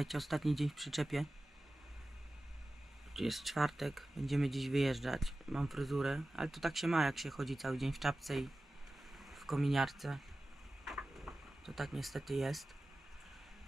słuchajcie, ostatni dzień w przyczepie. Jest czwartek, będziemy dziś wyjeżdżać. Mam fryzurę, ale to tak się ma, jak się chodzi cały dzień w czapce i w kominiarce. To tak niestety jest.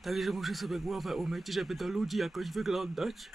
Także muszę sobie głowę umyć, żeby do ludzi jakoś wyglądać.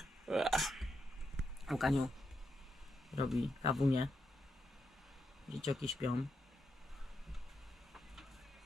Łukaniu robi kawunię. Dzieciaki śpią.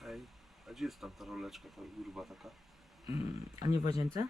Ej, a gdzie jest tam ta roleczka, ta gruba taka? Mm, A nie w łazience?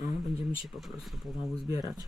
No, będziemy się po prostu pomału zbierać.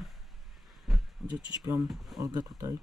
Dzieci śpią, Olga tutaj.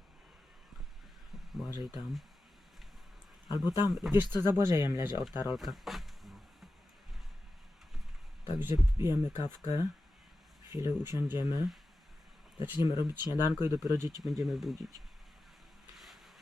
Błażej tam. Albo tam, wiesz co, za Błażejem leży ta rolka. Także pijemy kawkę. Chwilę usiądziemy. Zaczniemy robić śniadanko i dopiero dzieci będziemy budzić.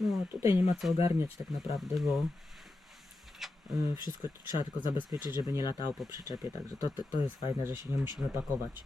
No, tutaj nie ma co ogarniać tak naprawdę, bo y, wszystko trzeba tylko zabezpieczyć, żeby nie latało po przyczepie. Także to, to, jest fajne, że się nie musimy pakować.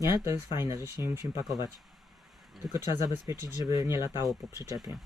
Nie? To jest fajne, że się nie musimy pakować. Tylko trzeba zabezpieczyć, żeby nie latało po przyczepie.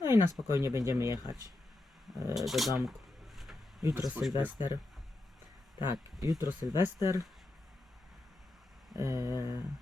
No i na spokojnie będziemy jechać y, do domku. Jutro. Sylwester. Tak, jutro Sylwester. Y,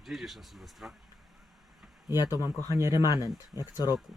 Gdzie idziesz na Sylwestra? Ja to mam, kochanie, remanent, jak co roku.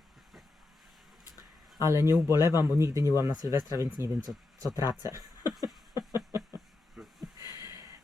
Ale nie ubolewam, bo nigdy nie byłam na Sylwestra, więc nie wiem, co, co tracę.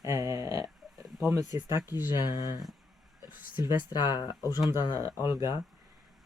e, pomysł jest taki, że w Sylwestra urządza Olga,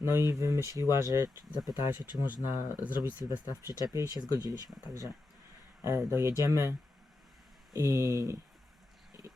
no i wymyśliła, że zapytała się, czy można zrobić Sylwestra w przyczepie i się zgodziliśmy. Także e, dojedziemy i,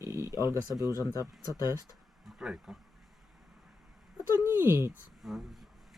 i Olga sobie urządza. Co to jest? Naklejka. No to nic. No,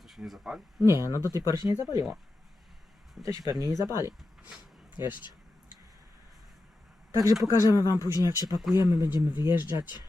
to się nie zapali? Nie, no do tej pory się nie zapaliło. To się pewnie nie zapali. Jeszcze. Także pokażemy Wam później, jak się pakujemy, będziemy wyjeżdżać.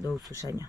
Do usłyszenia.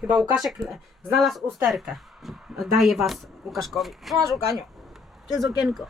Chyba Łukaszek znalazł usterkę. Daję Was Łukaszkowi. Masz Łukaniu. Przez okienko.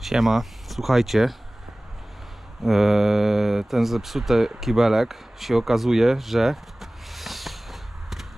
Siema, słuchajcie. Eee, ten zepsuty kibelek się okazuje, że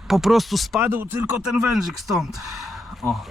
po prostu spadł tylko ten wężyk stąd. O.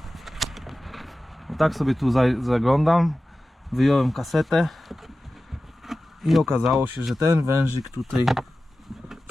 No tak sobie tu za- zaglądam. Wyjąłem kasetę i okazało się, że ten wężyk tutaj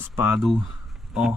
spadł. O.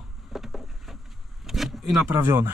I naprawione.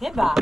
Chyba.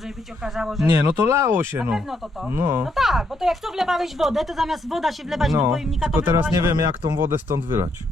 Może być okazało, że... Nie, no to lało się, Na no. pewno to to. No. No tak, bo to jak to wlewałeś wodę, to zamiast woda się wlewać do No, pojemnika, to tylko teraz nie wiem wodę. jak tą wodę stąd wylać.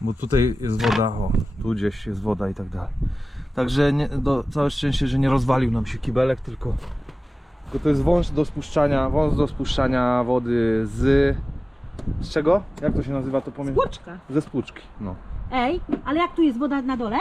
Bo tutaj jest woda, o, tu gdzieś jest woda i tak dalej. Także nie, do, całe szczęście, że nie rozwalił nam się kibelek, tylko, tylko to jest wąż do spuszczania, wąż do spuszczania wody z... Z czego? Jak to się nazywa to pomiędzy? Spłuczka. Ze spłuczki, no. Ej, ale jak tu jest woda na dole?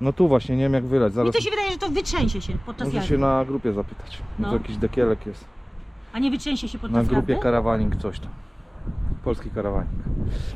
No tu właśnie, nie wiem jak wylać, Mi zaraz to się wydaje, że to wytrzęsie się podczas muszę jazdy. się na grupie zapytać. No. Może jakiś dekielek jest. A nie wytrzęsie się podczas Na grupie jazdy? karawaning coś tam. Polski karawaning.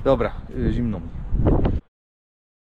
Dobra, y, zimno mi.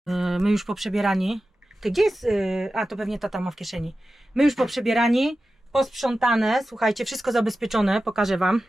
Yy, My już po przebierani. Ty gdzie jest? yy, A, to pewnie tata ma w kieszeni. My już po przebierani, posprzątane, słuchajcie, wszystko zabezpieczone, pokażę wam.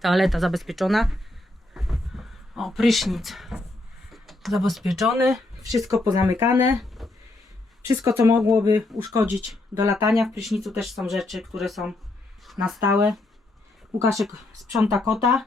Toaleta zabezpieczona. O, prysznic zabezpieczony, wszystko pozamykane. Wszystko, co mogłoby uszkodzić do latania. W prysznicu też są rzeczy, które są na stałe. Łukaszek sprząta kota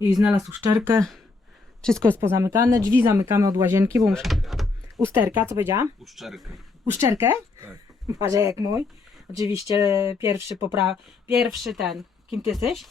i znalazł uszczelkę. Wszystko jest pozamykane. Drzwi zamykamy od łazienki, bo muszę. Usterka, co powiedziałam? Uszczerkę. Uszczelkę? Tak. Parze jak mój. Oczywiście pierwszy popra... Pierwszy ten. Kim ty jesteś?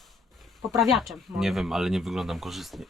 Poprawiaczem. moim. Nie wiem, ale nie wyglądam korzystnie.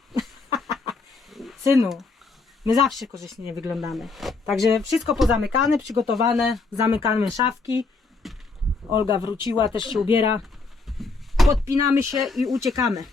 Synu, my zawsze korzystnie wyglądamy. Także wszystko pozamykane, przygotowane, zamykamy szafki. Olga wróciła, też się ubiera. Podpinamy się i uciekamy.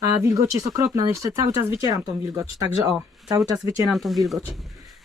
A wilgoć jest okropna, jeszcze cały czas wycieram tą wilgoć. Także o, cały czas wycieram tą wilgoć.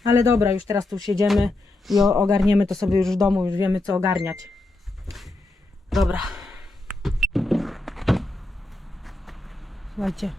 Ale dobra, już teraz tu siedziemy i ogarniemy to sobie już w domu, już wiemy co ogarniać. Dobra. Słuchajcie,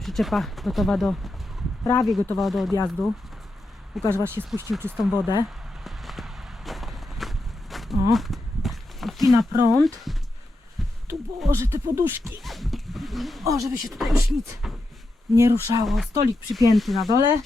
przyczepa gotowa do, prawie gotowa do odjazdu. Łukasz właśnie spuścił czystą wodę. O, odpina prąd. Tu położę te poduszki. O, żeby się tutaj już nic nie ruszało. Stolik przypięty na dole.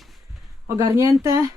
ogarnięte.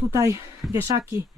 Tutaj wieszaki,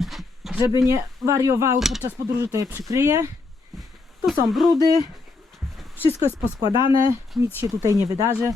żeby nie wariowały podczas podróży, to je przykryję. Tu są brudy. Wszystko jest poskładane, nic się tutaj nie wydarzy.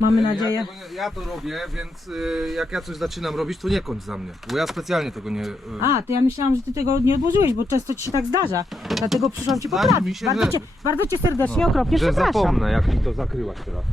Mamy nadzieję. Ja, tego nie, ja to robię, więc y, jak ja coś zaczynam robić, to nie kończ za mnie. Bo ja specjalnie tego nie. Y, A, to ja myślałam, że ty tego nie odłożyłeś, bo często ci się tak zdarza. Dlatego przyszłam cię mi poprawić. się, Bardzo że- cię, bardzo cię serdecznie, okropnie że przepraszam. zapomnę, jak mi to zakryłaś teraz.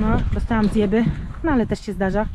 No, dostałam zjeby, no ale też się zdarza.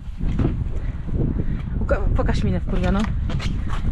Uka- pokaż minę wkurwioną.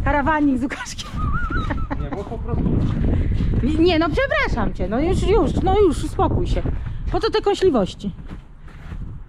Karawanik z Łukaszkiem. Nie, bo po prostu. Nie, no przepraszam cię, no już, już, no już, uspokój się. Po co te kąśliwości?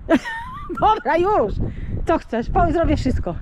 Dobra, już. Co chcesz? Po, zrobię wszystko.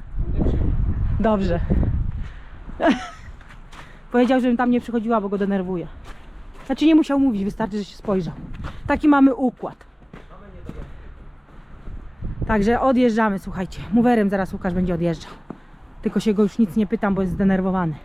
Dobrze. Powiedział, żebym tam nie przychodziła, bo go denerwuje. Znaczy nie musiał mówić, wystarczy, że się spojrzał. Taki mamy układ. Także odjeżdżamy, słuchajcie. Mowerem zaraz Łukasz będzie odjeżdżał. Tylko się go już nic nie pytam, bo jest zdenerwowany.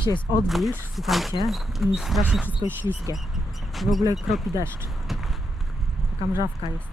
Dzisiaj jest odwilż, słuchajcie, i strasznie wszystko jest śliskie. W ogóle kropi deszcz. Taka mrzawka jest.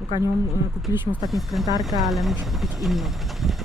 Łukanią e, kupiliśmy ostatnio skrętarkę, ale musi kupić inną,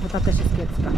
bo ta też jest kiepska.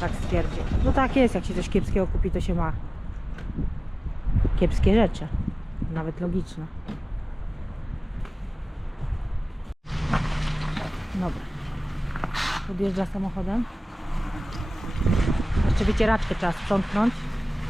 Tak stwierdził. No tak jest, jak się coś kiepskiego kupi, to się ma kiepskie rzeczy. Nawet logiczne. Dobra. Podjeżdża samochodem. Jeszcze wycieraczkę trzeba sprzątnąć.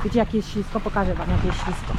Wiecie jakie jest ślisko? Pokażę Wam jakie jest ślisko.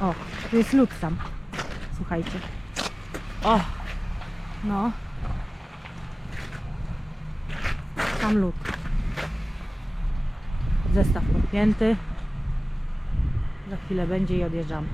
O, tu jest lód sam. Słuchajcie. O! No. Tam lód. Zestaw podpięty. Za chwilę będzie i odjeżdżamy.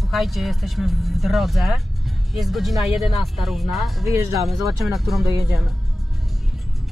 Słuchajcie, jesteśmy w drodze. Jest godzina 11 równa. Wyjeżdżamy, zobaczymy na którą dojedziemy.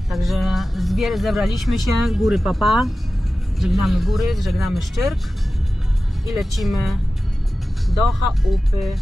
Także zbier- zebraliśmy się, góry papa. Żegnamy góry, żegnamy Szczyrk i lecimy do chałupy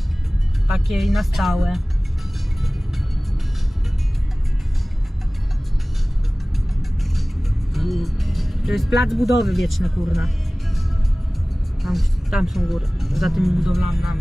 takiej na stałe. To jest plac budowy wieczny, kurna. Tam, tam są góry, za tymi budowlanami.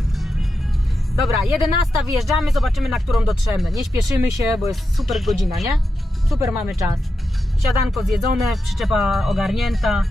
Dobra, 11 wyjeżdżamy, zobaczymy na którą dotrzemy. Nie śpieszymy się, bo jest super godzina, nie? Super mamy czas. Siadanko zjedzone, przyczepa ogarnięta.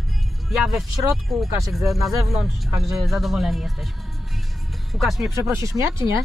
Ja we w środku, Łukaszek ze- na zewnątrz, także zadowoleni jesteśmy. Łukasz, mnie przeprosisz mnie, czy nie?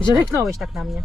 Że ryknąłeś tak na mnie.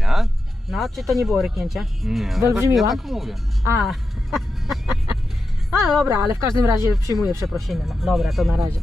Ja? No, czy to nie było ryknięcie? Nie. Ja tak, Wyolbrzymiłam? ja tak mówię. A. A, dobra, ale w każdym razie przyjmuję przeprosiny. No, dobra, to na razie.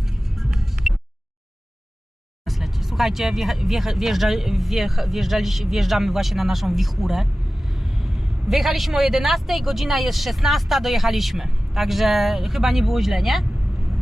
Słuchajcie, wjeżdża, wjeżdżali- wjeżdżamy właśnie na naszą wichurę. Wyjechaliśmy o 11, godzina jest 16, dojechaliśmy. Także chyba nie było źle, nie?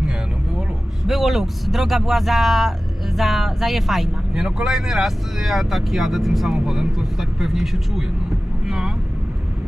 Nie, no było luz. Było luks. Droga była za, za, za je fajna. Nie no, kolejny raz ja tak jadę tym samochodem, to tak pewniej się czuję, no. No.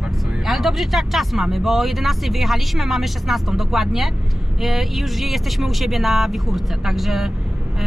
Tak sobie Ale dobrze tak czas mamy, bo o 11 wyjechaliśmy, mamy 16 dokładnie yy, i już jesteśmy u siebie na wichurce, także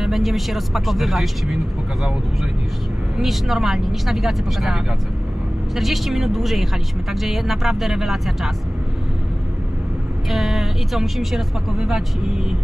będziemy się rozpakowywać 40 minut pokazało dłużej niż, e, niż normalnie, niż nawigacja niż pokazała. nawigacja pokazała. 40 minut dłużej jechaliśmy, także naprawdę rewelacja czas. Yy, I co, musimy się rozpakowywać i...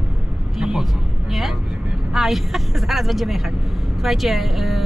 i A po co? Nie? Zaraz będziemy jechać. A, zaraz będziemy jechać. Słuchajcie,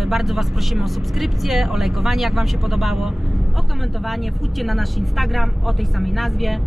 bardzo Was prosimy o subskrypcję, o lajkowanie, jak Wam się podobało, o komentowanie. Wchódźcie na nasz Instagram o tej samej nazwie,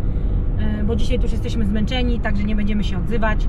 bo dzisiaj już jesteśmy zmęczeni, także nie będziemy się odzywać.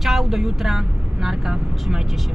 Ciao, do jutra. Narka, trzymajcie się.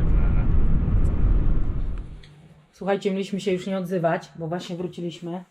Słuchajcie, mieliśmy się już nie odzywać, bo właśnie wróciliśmy.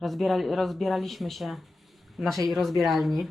Rozbierali, rozbieraliśmy się w naszej rozbieralni.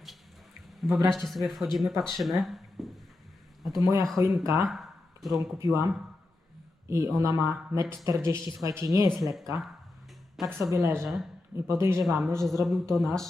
Wyobraźcie sobie, wchodzimy, patrzymy. A tu moja choinka, którą kupiłam. I ona ma 1,40 m, słuchajcie, nie jest lekka. Tak sobie leży. I podejrzewamy, że zrobił to nasz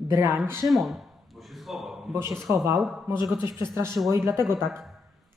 drań Szymon. Bo się schował. Bo się schował. Może go coś przestraszyło i dlatego tak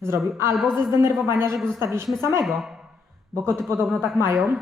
zrobił. Albo ze zdenerwowania, że go zostawiliśmy samego. Bo koty podobno tak mają.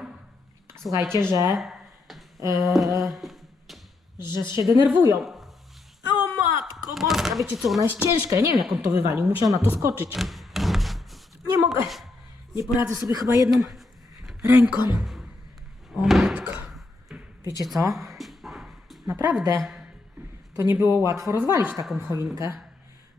Słuchajcie, że, e, że się denerwują. O matko! Boska, wiecie co, ona jest ciężka. Ja nie wiem, jak on to wywalił. Musiał na to skoczyć. Nie mogę. Nie poradzę sobie chyba jedną ręką. O matko. Wiecie co? Naprawdę. To nie było łatwo rozwalić taką choinkę.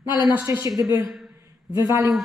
No ale na szczęście, gdyby wywalił...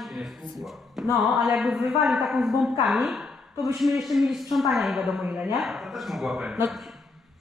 No, ale jakby wywalił taką z bombkami, to byśmy jeszcze mieli sprzątania nie wiadomo ile, nie? To też mogła pękać. No,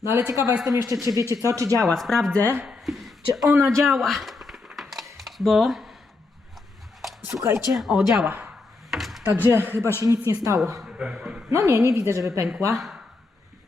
no ale ciekawa jestem jeszcze, czy wiecie co, czy działa. Sprawdzę, czy ona działa. Bo słuchajcie, o działa. Także chyba się nic nie stało. No nie, nie widzę, żeby pękła.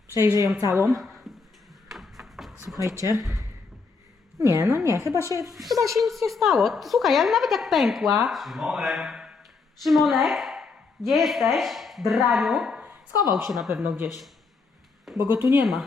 Przejrzę ją całą. Słuchajcie. Nie, no nie, chyba się, chyba się nic nie stało. Słuchaj, ale nawet jak pękła, Simonek! Szymonek, gdzie jesteś? Draniu. Schował się na pewno gdzieś, bo go tu nie ma.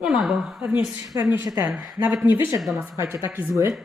Nie ma go. Pewnie, pewnie się ten. Nawet nie wyszedł do nas, słuchajcie, taki zły,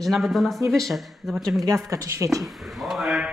że nawet do nas nie wyszedł. Zobaczymy gwiazdka, czy świeci. Simonek!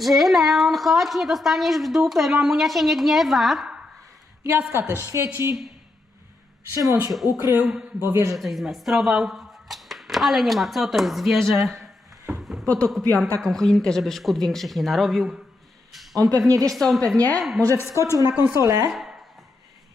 Szymon, chodź, nie dostaniesz w dupę, mamunia się nie gniewa. Gwiazdka też świeci. Szymon się ukrył, bo wie, że coś zmajstrował. Ale nie ma co, to jest zwierzę. Po to kupiłam taką choinkę, żeby szkód większych nie narobił. On pewnie, wiesz co on pewnie? Może wskoczył na konsolę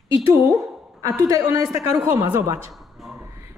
i tu, a tutaj ona jest taka ruchoma, zobacz.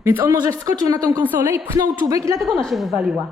Więc on może wskoczył na tą konsolę i pchnął czubek i dlatego ona się wywaliła.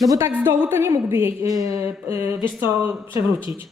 No bo tak z dołu to nie mógłby jej, yy, yy, wiesz co, przewrócić.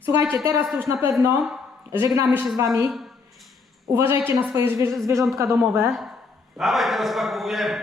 Słuchajcie, teraz to już na pewno żegnamy się z wami. Uważajcie na swoje zwierzę, zwierzątka domowe. Dawaj, teraz pakujemy.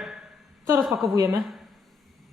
Co rozpakowujemy?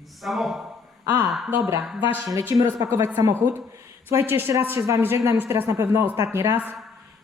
Samochód. A, dobra, właśnie, lecimy rozpakować samochód. Słuchajcie, jeszcze raz się z Wami żegnam, już teraz na pewno ostatni raz.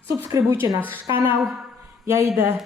Subskrybujcie nasz kanał. Ja idę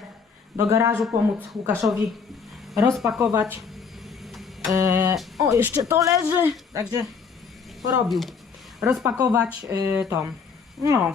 do garażu pomóc Łukaszowi rozpakować. E, o, jeszcze to leży, także porobił. Rozpakować e, tą, no,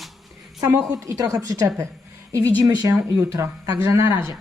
samochód i trochę przyczepy. I widzimy się jutro, także na razie.